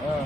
เออ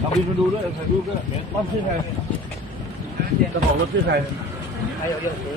เอาบินมาดูด้วยถ่ายรูปด้วยป้อมชื่อใครเจ้าของรถชื่อใคร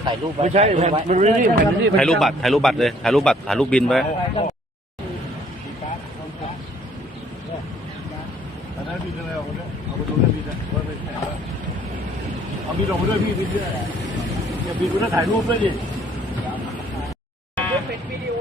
ถ่ายรูปไว้ไม่ใช่แผ่นมันไม่รีบแผ่นนี้ถ่ายรูปบัตรถ่ายรูปบัตรเลยถ่ายรูปบัตรถ่ายรูปบินไว้อันนั้นบินอะไรออกมาเนี่ยเอาไปดูด้วยบินนะว่าเป็นแผนว่า เอาบินลงมาด้วยพี่บินด้วยเดี๋ยวบินคุณถ่ายรูปด้วยดิ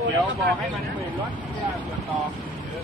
เดี๋ยวบอกให้มันเปลี่ยนรถเนี่ยส่วนต่อ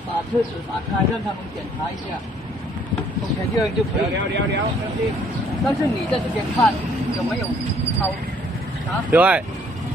ฝากช่วยสื่อฝากคายเรื่องทำมันเปลี่ยนท้ายเนี่ยต้องแค่เยอะจุดเดียวเดี๋ยวเดี๋ยวเดี๋ยวที่ต้องซึ่งหนีจะจะเก็บพลาดยังไม่เอาเอาด้วย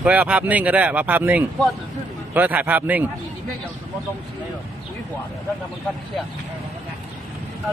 ช่วยเอาภาพนิ่งก็ได้เอาภาพนิ่งช่วยถ่ายภาพนิ่ง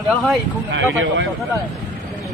แล้วให้คุณเข้าไปตรวจสอบก็ได้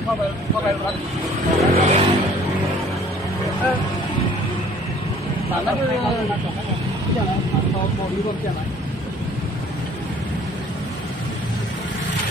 เข้าไปเข้าไปรับ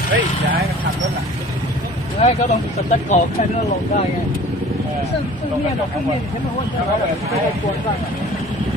เฮ้ยย้ายขับรถอะใช่ก็ต้องสตัดกรอบแค่นั้นลงได้ไงซึ่งซึ่งเนี่ยเราซึ่งเนี่ยฉันไม่ว่าจะไม่ได้ควรบ้าง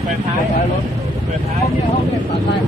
เปิดท้ายท้ายรถเปิดท้ายห้องเนี่ยห้องเนี่ยตัดท้าย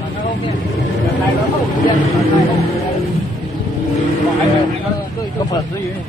ตัดท้ายห้องเนี่ยตัดท้ายแล้วเข้าเรียนตัดท้ายห้องบอกให้เปิดเออด้วยก็เปิดซื้ออยู่นี่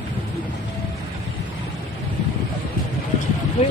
เฮ้ย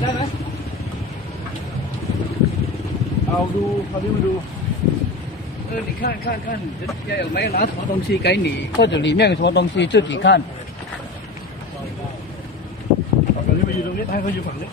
ใช่ไหม เอาดูคราวนี้มาดู เออ你看看看人家有没有拿什么东西给你或者里面有什么东西自己看 คราวนี้มาอยู่ตรงนี้ให้เขาอยู่ฝั่งนี้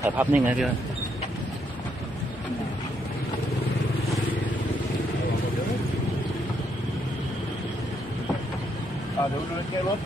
ถ่ายภาพนิ่งนะพี่อ้อย อ่าเดี๋ยวดูแกรถ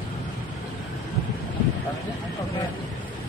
看前面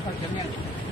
สารรถ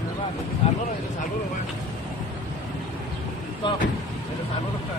เลยสารรถออกมาต้องสรรถออกมา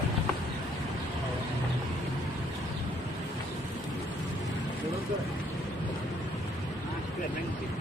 เพื่อนนั่งติด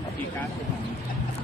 เอาปีการ์ด